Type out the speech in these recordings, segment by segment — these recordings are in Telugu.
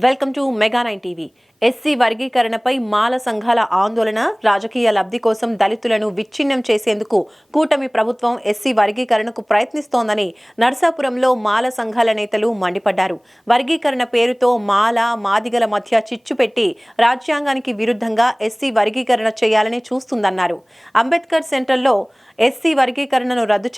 Welcome to Mega nine TV. SC వర్గీకరణపై మాల సంఘాల ఆందోళన రాజకీయ లబ్ధి కోసం దళితులను విచ్ఛిన్నం చేసేందుకు కూటమి ప్రభుత్వం ఎస్సీ వర్గీకరణకు ప్రయత్నిస్తోందని నర్సాపురంలో మాల సంఘాల నేతలు మండిపడ్డారు. వర్గీకరణ పేరుతో మాల మాదిగల మధ్య చిచ్చు పెట్టి రాజ్యాంగానికి విరుద్ధంగా ఎస్సీ వర్గీకరణ చేయాలని చూస్తుందన్నారు. అంబేద్కర్ సెంటర్లో ఎస్సీ వర్గీకరణను రద్దు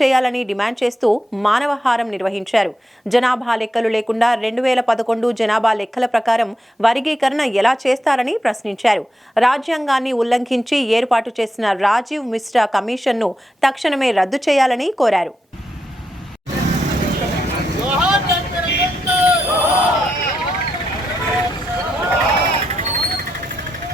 చేయాలని డిమాండ్ చేస్తూ మానవహారం నిర్వహించారు. జనాభా లెక్కలు లేకుండా రెండు వేల పదకొండు జనాభా లెక్కల ప్రకారం వర్గీకరణ ఎలా చేస్తారని ప్రశ్నించారు. రాజ్యాంగాన్ని ఉల్లంఘించి ఏర్పాటు చేసిన రాజీవ్ మిశ్రా కమిషన్ను తక్షణమే రద్దు చేయాలని కోరారు.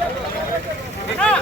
వర్ధిల్లాలి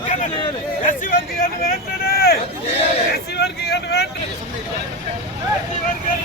వెంటనే ఎస్సీ వర్గీయులు వెంటనే ఎస్సీ వర్గీయులు వెంటనే ఎస్సీ వెంటనే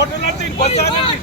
అటు ఫోటోలు ఫోటోలు అంటే బస్సు వర్గీయులు